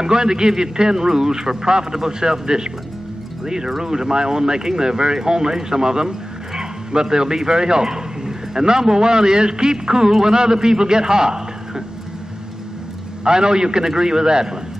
I'm going to give you 10 rules for profitable self discipline. These are rules of my own making. They're very homely, some of them, but they'll be very helpful. And number one is keep cool when other people get hot. I know you can agree with that one,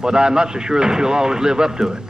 but I'm not so sure that you'll always live up to it.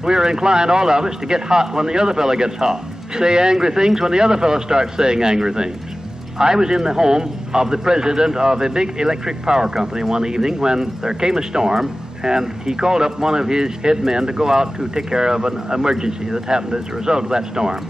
We're inclined, all of us, to get hot when the other fellow gets hot. Say angry things when the other fellow starts saying angry things. I was in the home of the president of a big electric power company one evening when there came a storm, and he called up one of his head men to go out to take care of an emergency that happened as a result of that storm.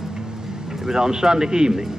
It was on Sunday evening.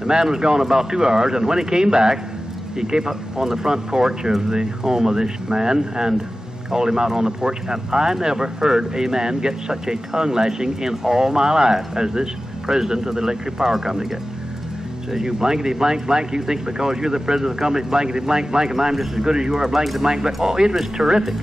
The man was gone about two hours, and when he came back, he came up on the front porch of the home of this man and called him out on the porch, and I never heard a man get such a tongue lashing in all my life as this president of the electric power company gets. Says you blankety blank blank, you think because you're the president of the company, blankety blank blank, and I'm just as good as you are, blankety blank blank. Oh, it was terrific.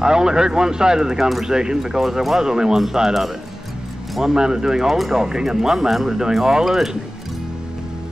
I only heard one side of the conversation because there was only one side of it. One man was doing all the talking, and one man was doing all the listening.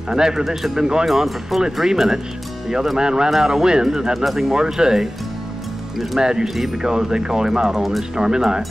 And after this had been going on for fully three minutes, the other man ran out of wind and had nothing more to say. He was mad, you see, because they called him out on this stormy night.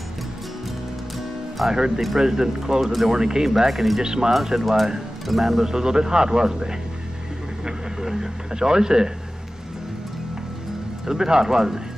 I heard the president close the door and he came back and he just smiled and said, Why, the man was a little bit hot, wasn't he? That's all he said. A little bit hot, wasn't he?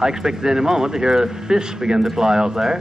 I expected any moment to hear fists begin to fly out there.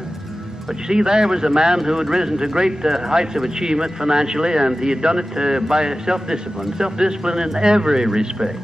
But you see, there was a man who had risen to great uh, heights of achievement financially, and he had done it uh, by self discipline, self discipline in every respect.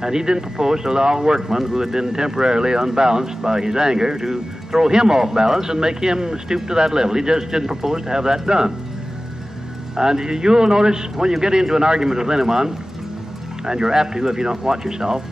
And he didn't propose to allow a workman who had been temporarily unbalanced by his anger to throw him off balance and make him stoop to that level. He just didn't propose to have that done. And you'll notice when you get into an argument with anyone, and you're apt to if you don't watch yourself,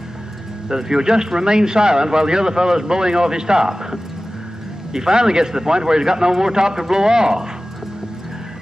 that if you'll just remain silent while the other fellow's blowing off his top, he finally gets to the point where he's got no more top to blow off.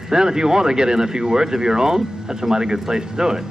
Then, if you want to get in a few words of your own, that's a mighty good place to do it.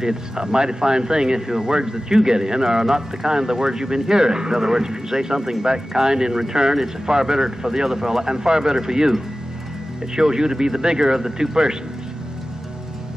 It's a mighty fine thing if the words that you get in are not the kind of the words you've been hearing. In other words, if you say something back kind in return, it's far better for the other fellow and far better for you. It shows you to be the bigger of the two persons.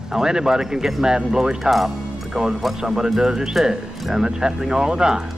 Now, anybody can get mad and blow his top because of what somebody does or says, and that's happening all the time.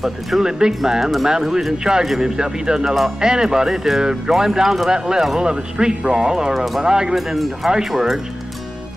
But the truly big man, the man who is in charge of himself, he doesn't allow anybody to draw him down to that level of a street brawl or of an argument in harsh words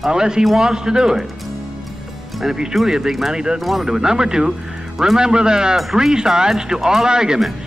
unless he wants to do it. And if he's truly a big man, he doesn't want to do it. Number two, remember there are three sides to all arguments.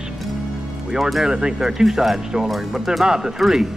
We ordinarily think there are two sides to all arguments, but they're not. They're three.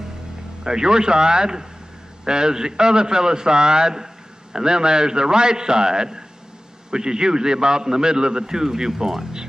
There's your side, there's the other fellow's side, and then there's the right side, which is usually about in the middle of the two viewpoints.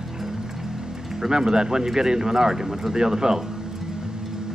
Remember that when you get into an argument with the other fellow.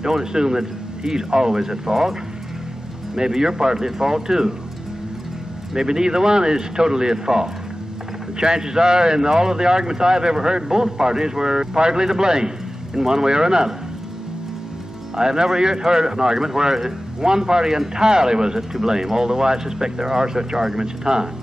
Don't assume that he's always at fault. Maybe you're partly at fault too. Maybe neither one is totally at fault. The chances are, in all of the arguments I've ever heard, both parties were partly to blame in one way or another. I have never yet heard an argument where one party entirely was to blame, although I suspect there are such arguments at times.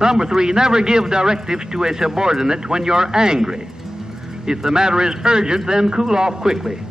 Number three, never give directives to a subordinate when you're angry. If the matter is urgent, then cool off quickly.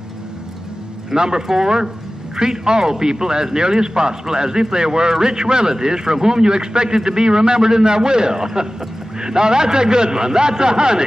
Number four, treat all people as nearly as possible as if they were rich relatives from whom you expected to be remembered in their will. now that's a good one. That's a honey.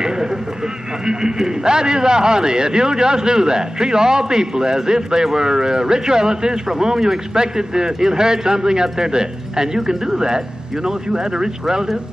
that is a honey. If you just do that, treat all people as if they were uh, rich relatives from whom you expected to inherit something at their death. And you can do that. You know, if you had a rich relative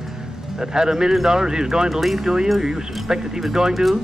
that had a million dollars he was going to leave to you, or you suspected he was going to,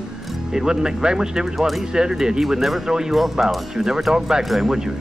it wouldn't make very much difference what he said or did. He would never throw you off balance. You'd never talk back to him, would you?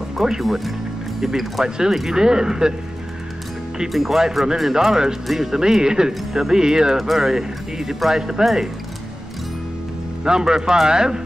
Of course you wouldn't. You'd be quite silly if you did. Keeping quiet for a million dollars seems to me to be a very easy price to pay. Number five,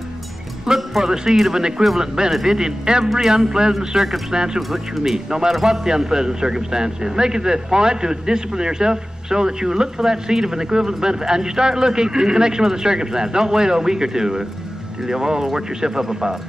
look for the seed of an equivalent benefit in every unpleasant circumstance with which you meet, no matter what the unpleasant circumstance is. Make it a point to discipline yourself so that you look for that seed of an equivalent benefit and you start looking in connection with the circumstance. Don't wait a week or two uh, till you've all worked yourself up about it.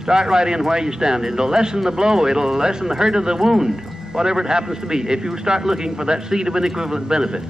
Start right in where you stand. It'll lessen the blow, it'll lessen the hurt of the wound, whatever it happens to be, if you start looking for that seed of an equivalent benefit.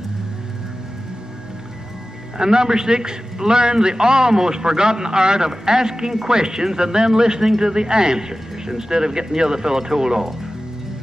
And number six, learn the almost forgotten art of asking questions and then listening to the answers instead of getting the other fellow told off.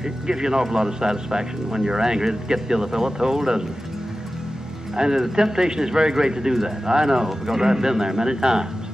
It gives you an awful lot of satisfaction when you're angry to get the other fellow told, doesn't it? And the temptation is very great to do that. I know, because I've been there many times.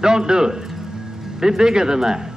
Don't do it. Be bigger than that.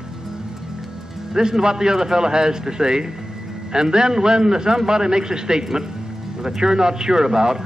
Listen to what the other fellow has to say. And then when somebody makes a statement that you're not sure about,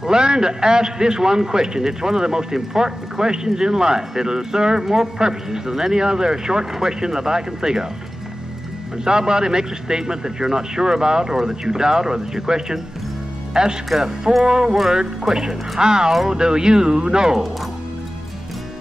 learn to ask this one question. It's one of the most important questions in life. It'll serve more purposes than any other short question that I can think of. When somebody makes a statement that you're not sure about, or that you doubt, or that you question, ask a four word question How do you know?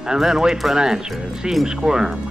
And then wait for an answer and see him squirm.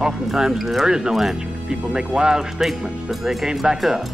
Oftentimes there is no answer. People make wild statements that they can't back up.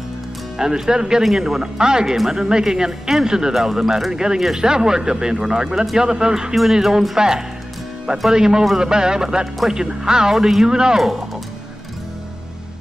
And instead of getting into an argument and making an incident out of the matter and getting yourself worked up into an argument, let the other fellow stew in his own fat by putting him over the barrel. But that question, how do you know?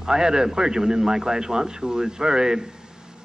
I had a clergyman in my class once who was very,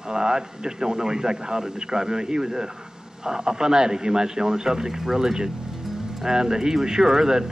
well, I just don't know exactly how to describe him. He was a, a fanatic, you might say, on the subject of religion. And he was sure that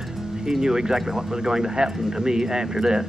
he knew exactly what was going to happen to me after death.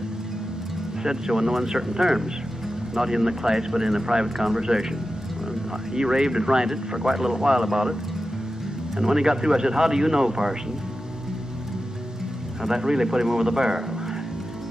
Said so in no uncertain terms, not in the class, but in a private conversation. He raved and ranted for quite a little while about it. And when he got through, I said, How do you know, Parson? That really put him over the barrel.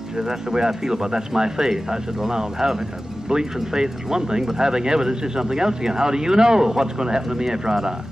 He said, That's the way I feel about it. That's my faith. I said, Well, now, having uh, belief and faith is one thing, but having evidence is something else again. How do you know what's going to happen to me after I die?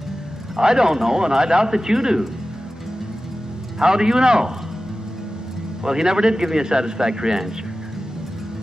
I don't know, and I doubt that you do. How do you know? Well, he never did give me a satisfactory answer.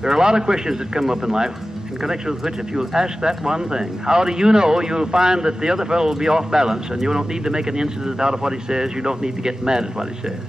There are a lot of questions that come up in life in connection with which, if you'll ask that one thing, how do you know, you'll find that the other fellow will be off balance and you don't need to make an incident out of what he says. You don't need to get mad at what he says.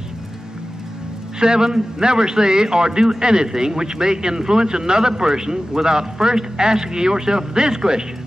Seven, never say or do anything which may influence another person without first asking yourself this question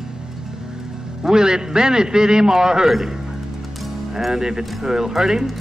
Will it benefit him or hurt him? And if it will hurt him,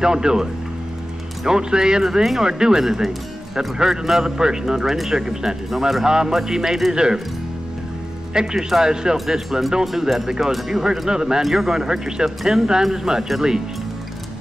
don't do it. Don't say anything or do anything that would hurt another person under any circumstances, no matter how much he may deserve it. Exercise self discipline. Don't do that because if you hurt another man, you're going to hurt yourself ten times as much at least.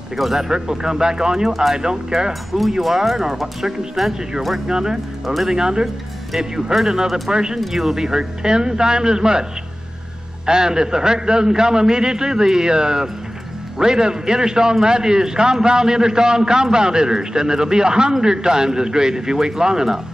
Because that hurt will come back on you. I don't care who you are nor what circumstances you're working under or living under. If you hurt another person, you will be hurt ten times as much. And if the hurt doesn't come immediately, the uh, rate of interest on that is compound interest on compound interest, and it'll be a hundred times as great if you wait long enough.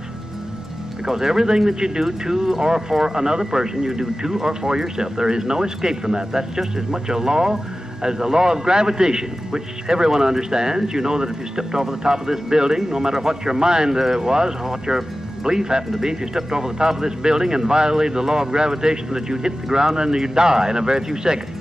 Because everything that you do to or for another person, you do to or for yourself. There is no escape from that. That's just as much a law as the law of gravitation, which everyone understands. You know that if you stepped over the top of this building, no matter what your mind uh, was or what your belief happened to be, if you stepped over the top of this building and violated the law of gravitation, that you'd hit the ground and you'd die in a very few seconds.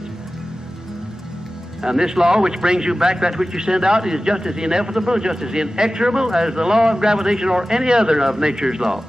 And this law, which brings you back that which you send out, is just as inevitable, just as inexorable as the law of gravitation or any other of nature's laws.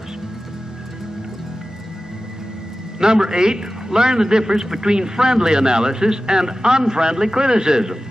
Number eight, learn the difference between friendly analysis and unfriendly criticism.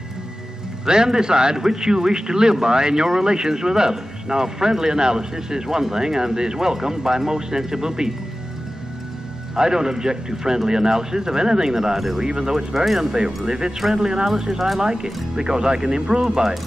Then decide which you wish to live by in your relations with others. Now, friendly analysis is one thing and is welcomed by most sensible people. I don't object to friendly analysis of anything that I do, even though it's very unfavorable. If it's friendly analysis, I like it because I can improve by it.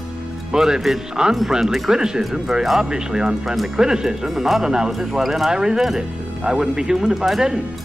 But if it's unfriendly criticism, very obviously unfriendly criticism, and not analysis, well, then I resent it. I wouldn't be human if I didn't.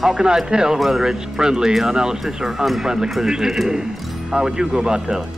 How can I tell whether it's friendly analysis or unfriendly criticism? How would you go about telling?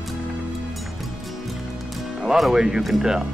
A lot of ways you can tell.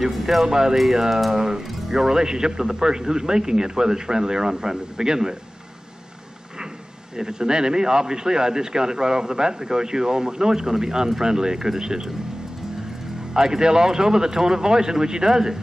You can tell by the uh, your relationship to the person who's making it, whether it's friendly or unfriendly to begin with. If it's an enemy, obviously I discount it right off the bat because you almost know it's going to be unfriendly criticism. I can tell also by the tone of voice in which he does it,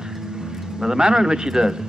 by the manner in which he does it.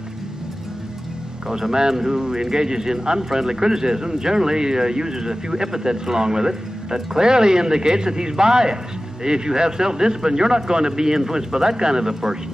Because a man who engages in unfriendly criticism generally uh, uses a few epithets along with it that clearly indicates that he's biased. If you have self discipline, you're not going to be influenced by that kind of a person.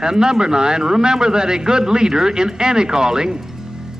And number nine, remember that a good leader in any calling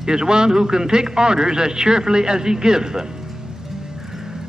is one who can take orders as cheerfully as he gives them.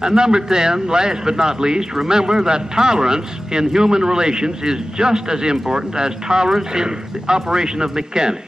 And number 10, last but not least, remember that tolerance in human relations is just as important as tolerance in the operation of mechanics.